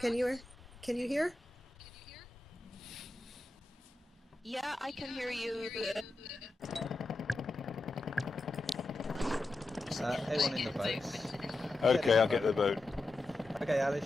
Can you can you hear? Yeah, I can hear you. Uh, everyone in the boat. Okay, I'll get the boat. Okay, Alice.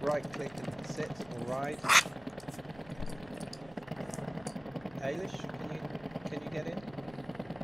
Right click and sit or ride. Alish, can you can you get in?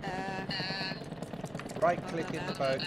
Uh, Right click in the boat.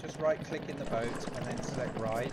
Just right click in the boat and then select ride.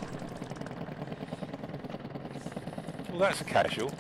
Well, that's a casual.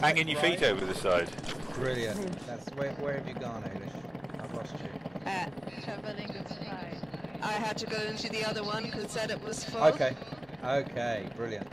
Hanging your feet Right. over the side. Brilliant. That's where where have you gone, Alish? I've lost you. uh, Traveling inside. I had to go into the other one because said it was full. Okay. Okay, brilliant.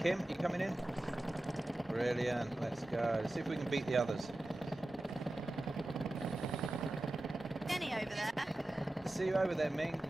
Kim, you coming in? Brilliant. Let's go. Let's see if we can beat the others. Jenny over there. See you over there, Ming.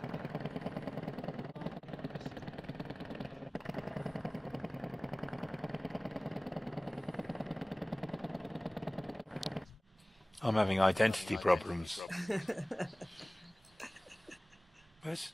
I'm having identity problems. Where's...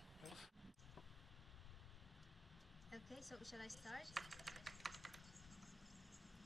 Okay, so shall I start?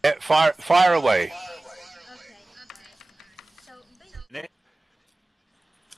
Yeah, fire, fire away. Okay, okay. So basically,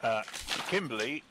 Uh, Kimberly,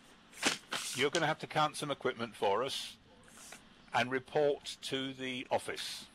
you're going to have to count some equipment for us and report to the office.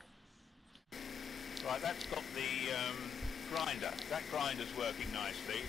Right, that's got the um, grinder. That grinder's working nicely.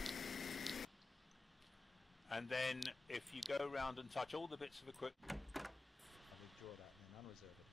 And then if you go around and touch all the bits of equipment, I'll withdraw that then unreserve it.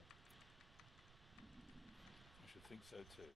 I should think so too.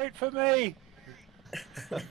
Wait for me!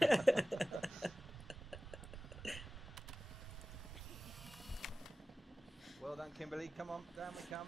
Well done, Kimberly. Come on, down we come.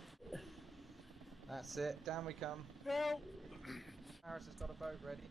That's it. Down we come. Help! Harris has got a boat ready.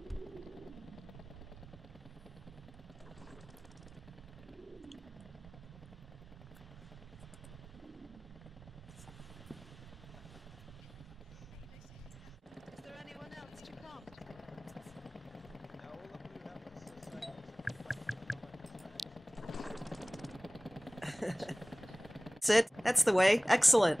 That's it. That's the way. Excellent.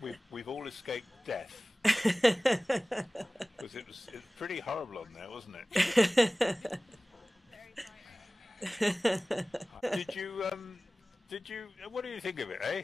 We've, we've all escaped death. Because it was, it was pretty horrible on there, wasn't it? Did you, um, did you, what do you think of it, eh?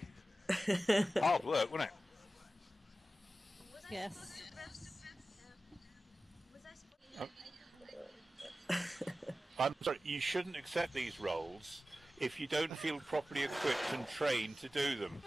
Hard work, wasn't it? Yes. supposed to press? Uh, was I supposed? I'm sorry, you shouldn't accept these roles if you don't feel properly equipped and trained to do them.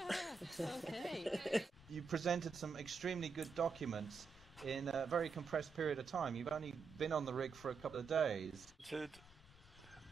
Okay. You presented some extremely good documents in a very compressed period of time. You've only been on the rig for a couple of days.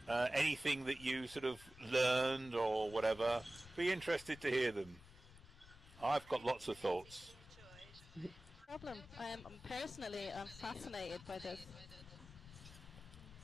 Uh, anything that you sort of learned or whatever, be interested to hear them. I've got lots of thoughts. Problem. I am personally, I'm fascinated by this,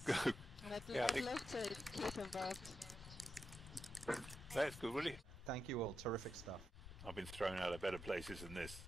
Good. And I'd, Yeah, I I'd think- love to keep involved. That's good, really. Thank you all. Terrific stuff. I've been thrown out of better places than this.